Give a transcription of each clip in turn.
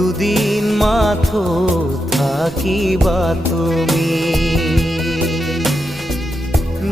কতদিন মাথো থাকিবা তুমি।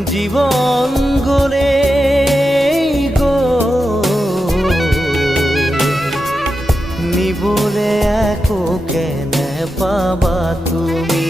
জীবন গোরে গো। নিবরে একো কেনে পাবা তুমি?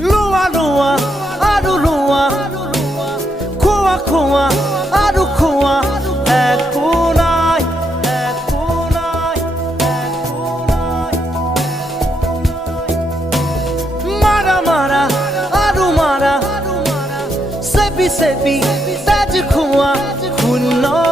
লোয়া লোয়া, আরও লোয়া খোৱা খোৱা sepi sepi sa ti kuwa kuno